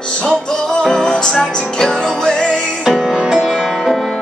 Some folks like to get away,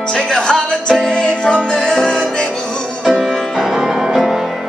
take a holiday from their neighborhood.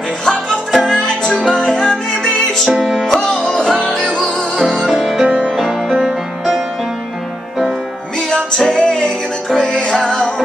They hop a flight to Miami Beach, oh Hollywood. Me, I'm taking a Greyhound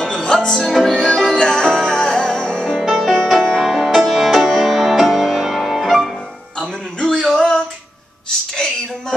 on the Hudson I've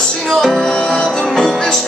seen all the movies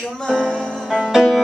state of.